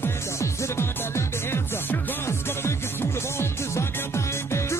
surrender. To the mind that let me answer. God's gonna make it to the bone, cause I'm your mind dancer.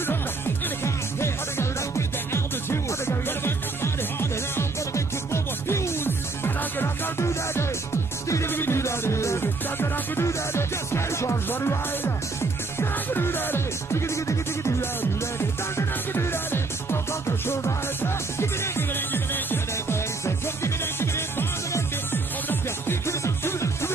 In the car, gonna go with the altitude. Gonna make the body harder now, gonna make you more more fuse. And I can, I can do that, eh? Do that, do that, eh? That's what I can do that, eh? Just get it on, run right. I can do that, eh?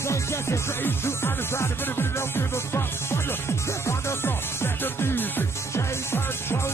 The east to understand, but you don't give a fuck, fire, step on the the music take control.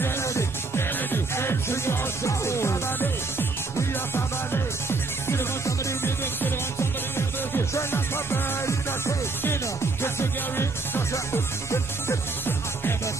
Melody, melody, enter your. Family, we are family. Up a bird in a tape. You know, get together. Such a Ever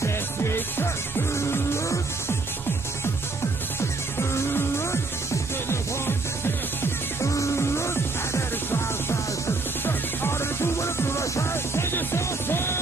said sweet. Take yourself away.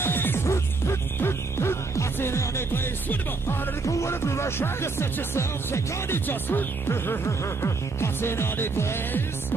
I sit down and play swing about. Just set yourself, shake on it, just I sit on the place.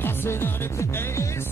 I sit on the place.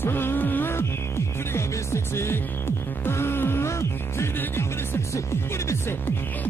Pretty got me sexy. Pretty got me sexy. What did it say?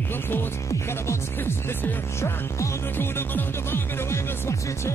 Look forward, got a of this here. On the corner, on the vibe, and Somebody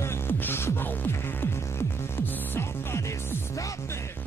stop me.